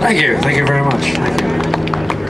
Thank you. Thank you very much.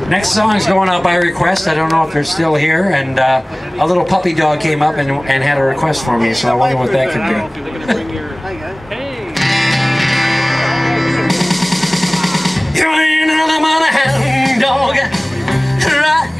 Next song is going out by request. I don't know if they're still here. And uh, a little puppy dog came up and, and had a request for me, so I wonder what that could be. You ain't another mother hound dog,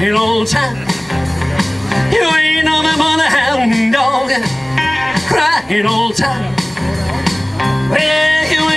right old time. You ain't another mother hound dog, right old time. Well, you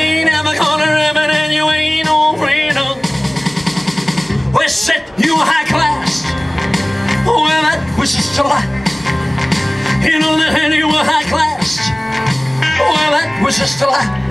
A lie.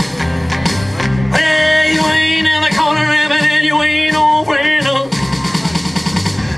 Well, you ain't ever gonna rabbit and you ain't no freedom.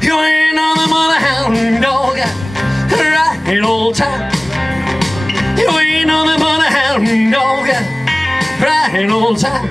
You ain't on the mother hound dog. Right old time. You ain't on the mother hound dog right old time.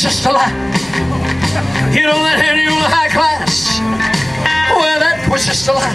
Just a lie. You know that had you high class. Well, that was just a lie.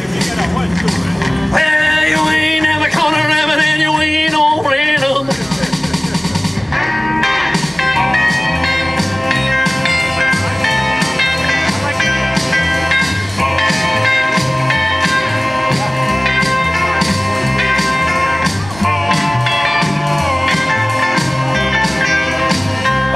Well, you ain't never gonna rabbit and you ain't no freedom.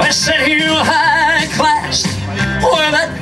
I said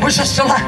was just a lie.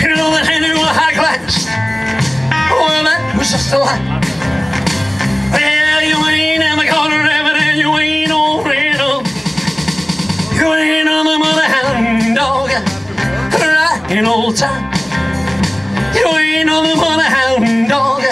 You know that had you were high class. Well, that was just a lie. Well, you ain't ever gonna rabbit and you ain't no freedom. You ain't on the mother hound dog. In old time. You ain't on the mother hound dog.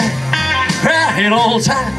In old time.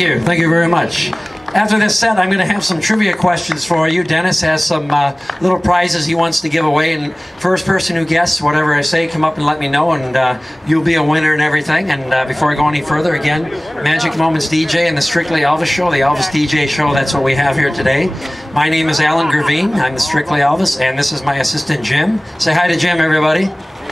Thank you. Thank you very much. After this set, I'm going to have some trivia questions for you. Dennis has some uh, little prizes he wants to give away, and first person who guesses whatever I say, come up and let me know, and uh, you'll be a winner and everything. And uh, before I go any further, again, Magic Moments DJ and the Strictly Elvis Show, the Elvis DJ Show. That's what we have here today. My name is Alan Graveen. I'm the Strictly Elvis, and this is my assistant Jim. Say hi to Jim, everybody.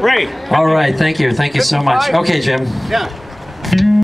Ray. All right. Thank you. Thank you so much. Okay, Jim. Yeah.